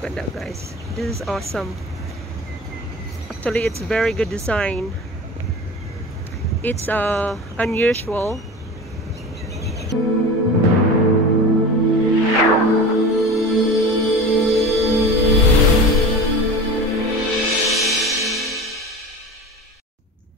Ganda guys. This is awesome. Actually, it's very good design. It's uh, unusual.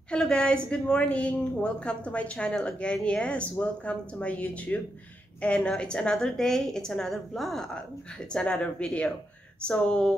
Hello guys, good morning. Welcome to my channel again. Yes, welcome to my YouTube. And uh, it's another day, it's another vlog, it's another video. So,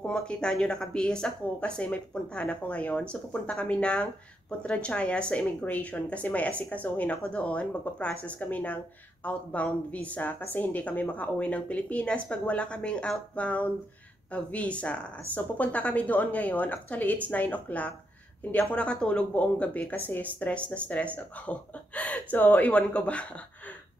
kung makita nyo, nakabihis ako kasi may pupuntahan ako ngayon. So, pupunta kami ng Putrajaya sa immigration kasi may asikasuhin ako doon. Magpa-process kami ng outbound visa kasi hindi kami makauwi ng Pilipinas pag wala kaming outbound uh, visa. So, pupunta kami doon ngayon. Actually, it's 9 o'clock hindi ako nakatulog buong gabi kasi stress na stress ako. so, iwan ko ba?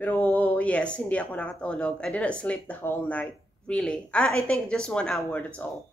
Pero, yes, hindi ako nakatulog. I didn't sleep the whole night. Really. I, I think just one hour, that's all.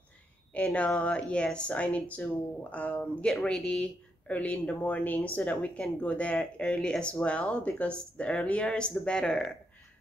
And, uh, yes, I need to um, get ready early in the morning so that we can go there early as well because the earlier is the better.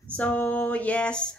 So, yes,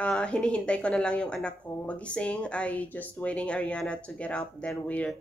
uh, hinihintay ko na lang yung anak kong magising. I just waiting Ariana to get up. Then we're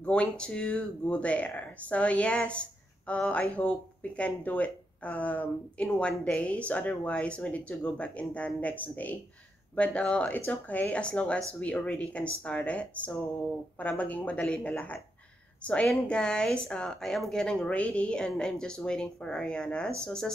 going to go there. So yes, uh, I hope we can do it um, in one day. So otherwise, we need to go back in the next day. But uh, it's okay as long as we already can start it. So para maging madali na lahat. So ayan guys, uh, I am getting ready and I'm just waiting for Ariana. So sa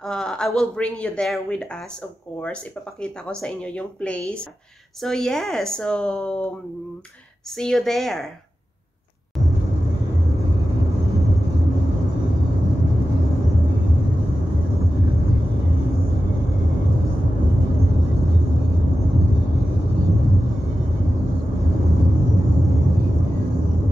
uh, I will bring you there with us of course. Ipapakita ko sa inyo yung place. So yeah, so um, see you there.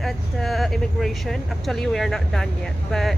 At uh, immigration. Actually, we are not done yet, but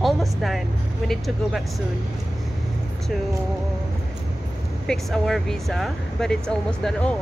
almost done. We need to go back soon to fix our visa, but it's almost done. Oh,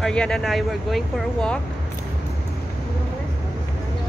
Ariana and I were going for a walk,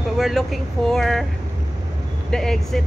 but we're looking for the exit.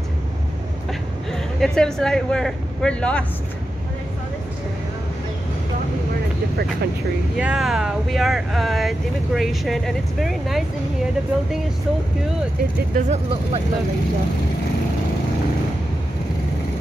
it seems like we're we're lost. Different country. Yeah, we are at immigration and it's very nice in here. The building is so cute. It, it doesn't look like Malaysia.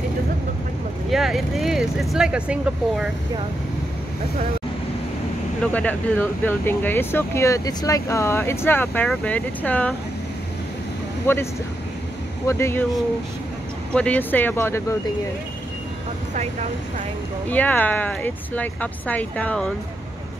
It doesn't look like Malaysia. Yeah, it is. It's like a Singapore. Yeah. That's what I Look at that buil- building, guys. It's so cute. It's like uh, it's not a pyramid. It's a what is what do you what do you say about the building here? Upside down triangle. Yeah, it's like upside down.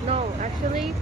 No, actually,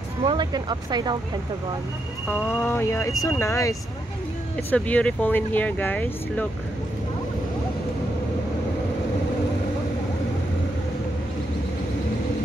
it's more like an upside down pentagon. Oh, yeah, it's so nice. It's so beautiful in here, guys. Look.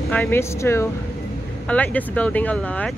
I miss too. I like this building a lot.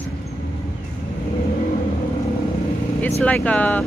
It's like a,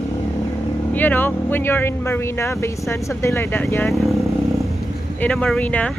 you know, when you're in Marina Basin, something like that, yan. In a marina,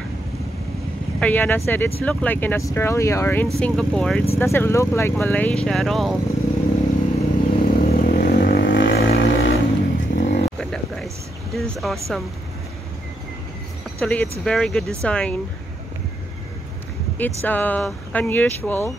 Ariana said it's look like in Australia or in Singapore. It doesn't look like Malaysia at all. Ganda guys. This is awesome. Actually, it's very good design. It's uh, unusual.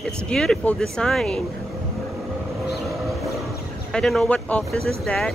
It's beautiful design. I don't know what office is that.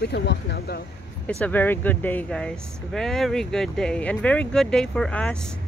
We can walk now, go. It's a very good day, guys. Very good day. And very good day for us.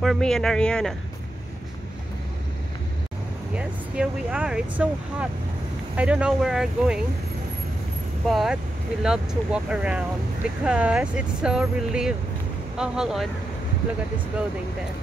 For me and Ariana. Yes, here we are. It's so hot. I don't know where we're going, but we love to walk around because it's so relieved. Oh, hold on. Look at this building there.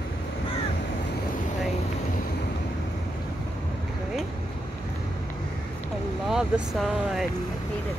Okay. I love the sun. I hate it.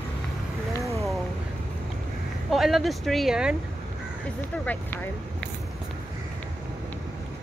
Oh, I love this tree, Yan. Is this the right time?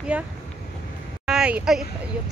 Yeah. Ay, ay, ayun.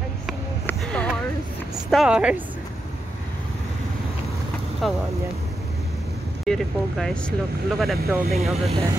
I'm seeing stars. Stars. Hold on, yan. Beautiful, guys. Look, look at that building over there.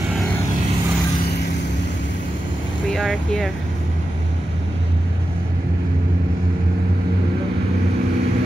We are here.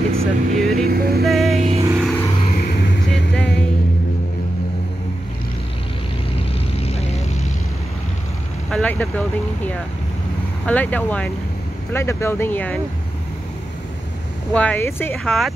It's a beautiful day like the building here. I like that one. I like the building yan. Why? Is it hot?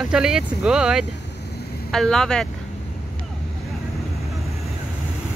Actually, it's good. I love it.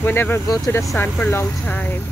We never go to the sun for a long time.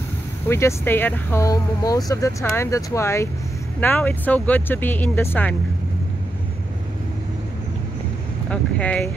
We just stay at home most of the time. That's why now it's so good to be in the sun. Okay.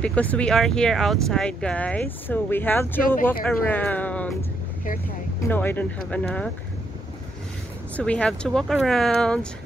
Because we are here outside, guys. So we have to have walk hair tie? around. Hair tie. No, I don't have a knock. So we have to walk around.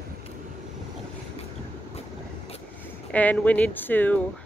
And we need to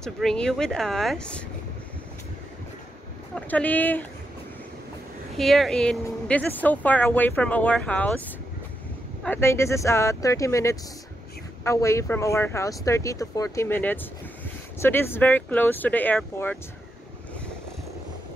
to bring you with us. Actually, here in this is so far away from our house. I think this is uh 30 minutes away from our house, 30 to 40 minutes. So this is very close to the airport.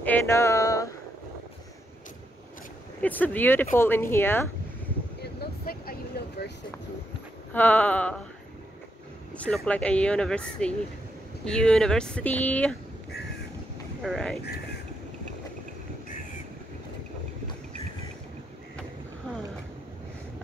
And uh, it's beautiful in here. It looks like a university. Uh, it looks like a university. University. Alright.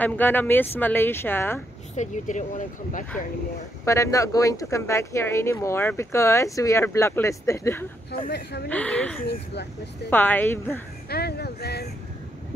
I'm gonna miss Malaysia. You said you didn't want to come back here anymore. But I'm not going to come back here anymore because we are blacklisted. How many how many years means blacklisted? Five. Ah, not bad.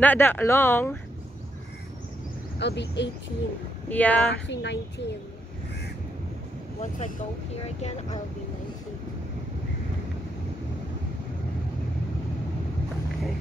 Not that long. I'll be 18. Yeah. No, actually 19. Once I go here again, I'll be 19. Okay.